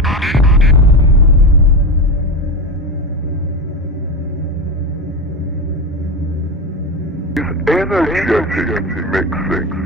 Bye. Energetic mixing.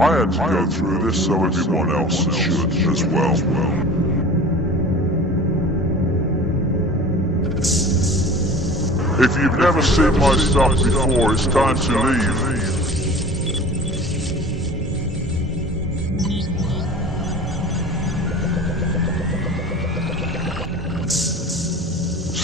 I had to go through this so everyone else should as well. If you've never seen my stuff before, it's time to leave.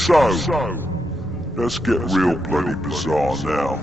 So, let's get real bloody bizarre now.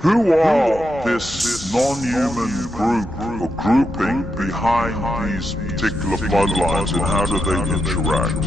Who are this non-human group or grouping behind these particular bloodlines and how do they interact?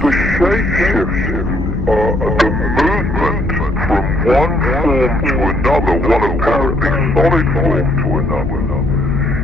The shapeshift are the movement from one form to another, one apparently solid form to another,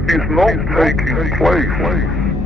is not taking place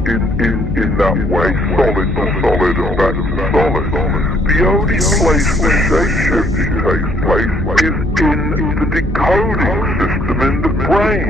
in, in, in that way, solid to solid and back to solid. The only place the shapeshifting takes place is in the decoding system in the brain.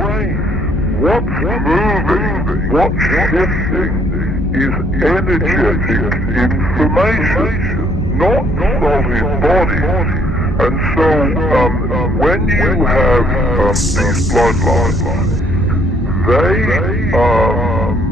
What's moving, what's shifting is energetic information, not solid bodies. And so, um, when you have um, these bloodlines, they um,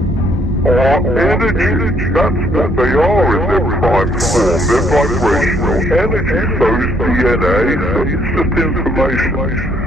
are energy. That's what they are in their prime form. They're vibrational energy. So is DNA. So it's just information.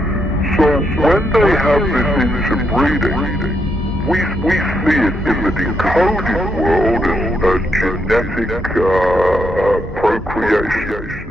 So when they have this interbreeding, we, we see it in the decoded world as a genetic uh, procreation.